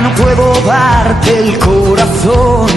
no puedo darte el corazón.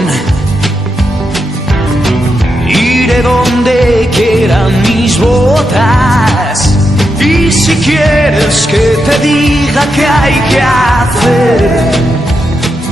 Iré donde quieran mis botas. Y si quieres que te diga qué hay que hacer,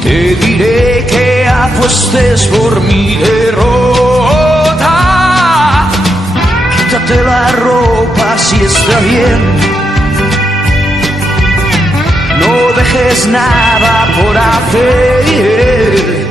te diré que apuestes por mí. Dejes nada por hacer.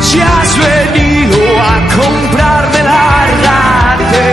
Si has venido a comprarme largate.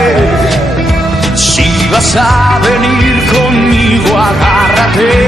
Si vas a venir conmigo, agárrate.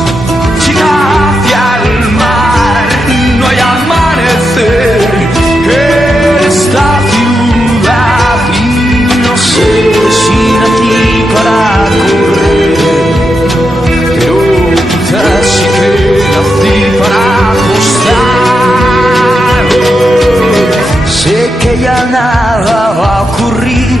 Va a ocurrir.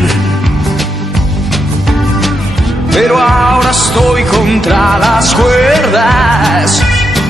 Pero ahora estoy contra las cuerdas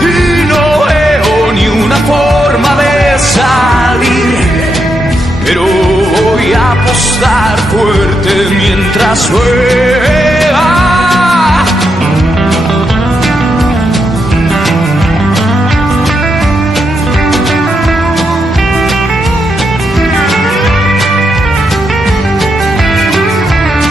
y no veo ni una forma de salir. Pero voy a apostar fuerte mientras juega.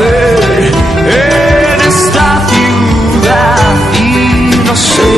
en esta ciudad y no sé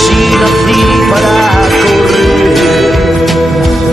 si nací para correr,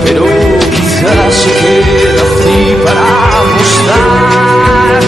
pero quizás sé que nací para mostrar.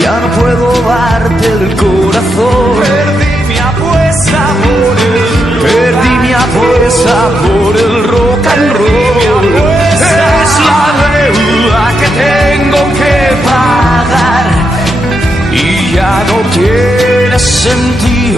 Ya no puedo darte el corazón, perdí mi apuesta por el, perdí mi apuesta por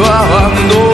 voando